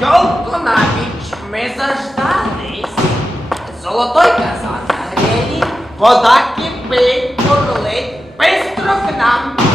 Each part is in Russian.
Йолко навіч, ми заждались. Золотой казан на грилі, вода кипить, бурлить, бистро к нам.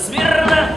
Смирно.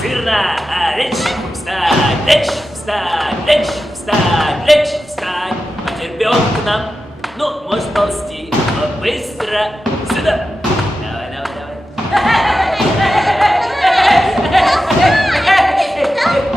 Смирно. А, лечь. Встать. Лечь. Встать. Лечь. Встать. Лечь. Встать. Потерпел к нам. Ну, может ползти. Но быстро. Сюда. Давай, давай, давай.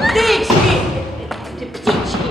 Птички! Птички!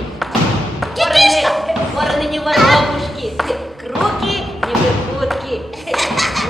Кикишка! Вороны не воробушки, круки не выпутки.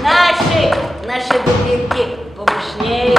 Наши, наши дубинки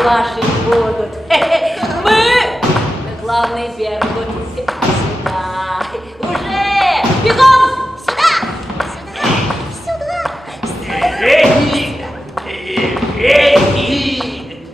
ваши будут. Мы, мы главный беркут сюда. Уже! Бегом! Сюда! Сюда! Сюда! Эй! Эй!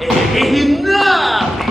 Оригиналы!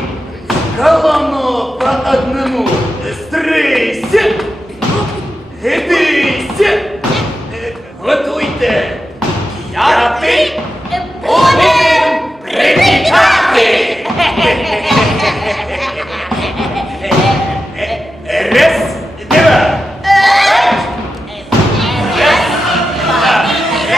Колоно по одному! Стрейся! Гидися! Готуйте!